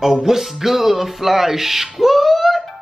Oh, what's good, Fly Squad?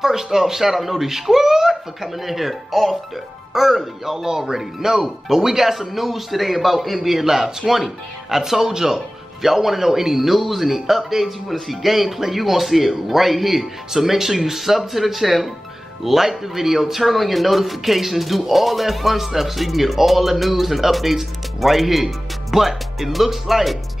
First off, shout out Noti Squad for coming in here off the early. Y'all already know. But we got some news today about NBA Live 20. I told y'all, if y'all want to know any news, any updates, you want to see gameplay, you're going to see it right here. So make sure you sub to the channel, like the video, turn on your notifications, do all that fun stuff so you can get all the news and updates right here. But it looks like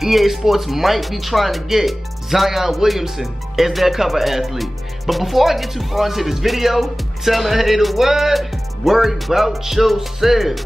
EA Sports might be trying to get Zion Williamson as their cover athlete. But before I get too far into this video, tell a hater what? Worry about yourself.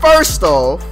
First off,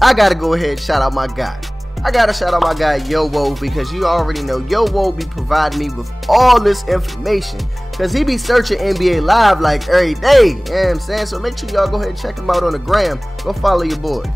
I gotta go ahead and shout out my guy. I gotta shout out my guy Yo Wo because you already know Yo Wo be providing me with all this information. Cause he be searching NBA Live like every day. You know what I'm saying? So make sure y'all go ahead and check him out on the gram. Go follow your boys.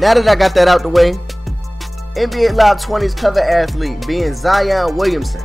Now that I got that out the way, NBA Live 20's cover athlete being Zion Williamson.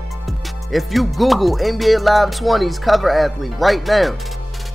If you Google NBA Live 20's cover athlete right now,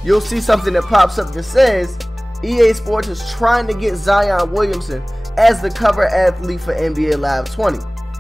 you'll see something that pops up that says EA Sports is trying to get Zion Williamson as the cover athlete for NBA Live 20.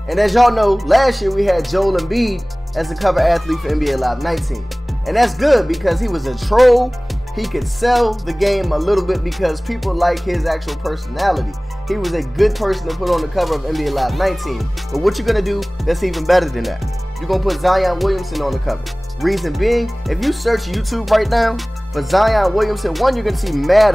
And as y'all know, last year we had Joel Embiid as the cover athlete for NBA Live 19. And that's good because he was a troll. He could sell the game a little bit because people like his actual personality. He was a good person to put on the cover of NBA Live 19. But what you're going to do that's even better than that? You're going to put Zion Williamson on the cover. Reason being, if you search YouTube right now for Zion Williamson, one, you're going to see mad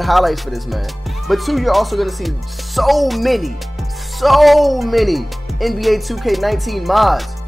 highlights for this man. But two, you're also going to see so many, so many NBA 2K19 mods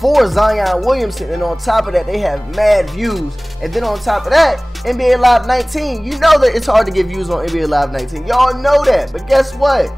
for Zion Williamson. And on top of that, they have mad views. And then on top of that, NBA Live 19, you know that it's hard to get views on NBA Live 19. Y'all know that. But guess what?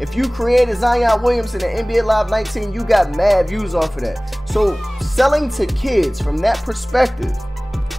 If you created Zion Williamson and NBA Live 19, you got mad views off of that. So selling to kids from that perspective,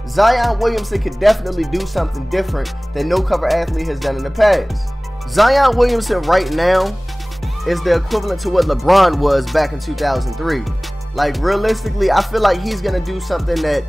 Zion Williamson could definitely do something different that no cover athlete has done in the past. Zion Williamson right now is the equivalent to what LeBron was back in 2003. Like realistically, I feel like he's gonna do something that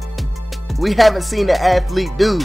we haven't seen an athlete do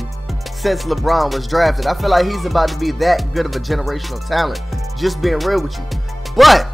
since LeBron was drafted. I feel like he's about to be that good of a generational talent. Just being real with you. But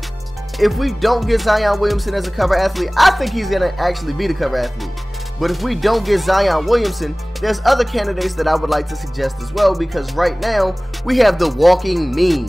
if we don't get Zion Williamson as a cover athlete, I think he's gonna actually be the cover athlete. But if we don't get Zion Williamson, there's other candidates that I would like to suggest as well because right now we have the walking meme,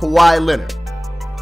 Kawhi Leonard.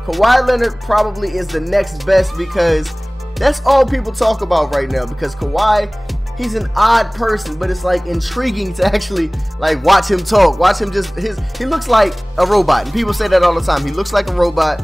Kawhi Leonard probably is the next best because that's all people talk about right now because Kawhi, he's an odd person, but it's like intriguing to actually like watch him talk. Watch him just his he looks like a robot. And people say that all the time. He looks like a robot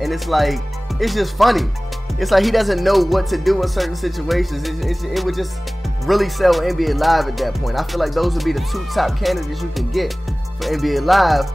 and it's like it's just funny. It's like he doesn't know what to do in certain situations. It, it, it would just really sell NBA Live at that point. I feel like those would be the two top candidates you can get for NBA Live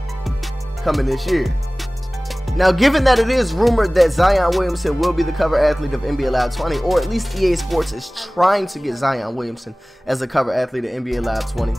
coming this year. Now, given that it is rumored that Zion Williamson will be the cover athlete of NBA Live 20, or at least EA Sports is trying to get Zion Williamson as a cover athlete of NBA Live 20,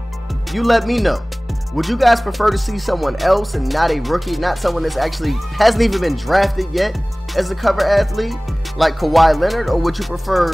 you let me know. Would you guys prefer to see someone else and not a rookie, not someone that's actually hasn't even been drafted yet as a cover athlete, like Kawhi Leonard, or would you prefer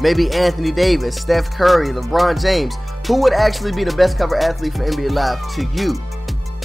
maybe Anthony Davis, Steph Curry, LeBron James? Who would actually be the best cover athlete for NBA Live to you?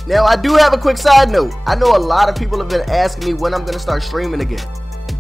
Now, I do have a quick side note. I know a lot of people have been asking me when I'm going to start streaming again.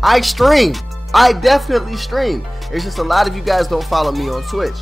I stream. I definitely stream. It's just a lot of you guys don't follow me on Twitch.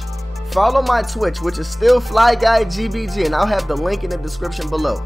Follow my Twitch, which is still Fly Guy GBG, and I'll have the link in the description below.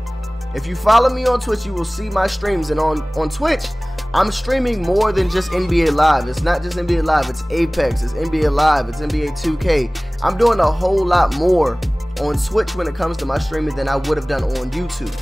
If you follow me on Twitch, you will see my streams. And on, on Twitch, I'm streaming more than just NBA Live. It's not just NBA Live, it's Apex, it's NBA Live, it's NBA 2K. I'm doing a whole lot more on Twitch when it comes to my streaming than I would have done on YouTube.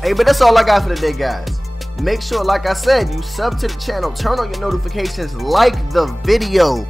Hey, but that's all I got for today, guys. Make sure, like I said, you sub to the channel, turn on your notifications, like the video.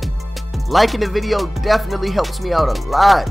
Liking the video definitely helps me out a lot.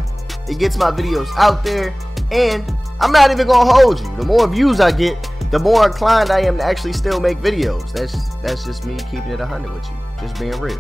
It gets my videos out there, and I'm not even gonna hold you. The more views I get, the more inclined I am to actually still make videos. That's that's just me keeping it 100 with you, just being real.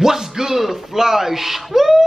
What's good, Fly Squad?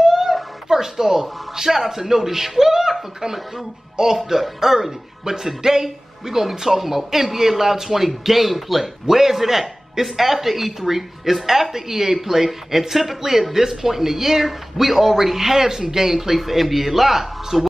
First off, shout out to Noti Squad for coming through off the early. But today, we're gonna be talking about NBA Live 20 gameplay. Where is it at? It's after E3, it's after EA Play, and typically at this point in the year, we already have some gameplay for NBA Live. So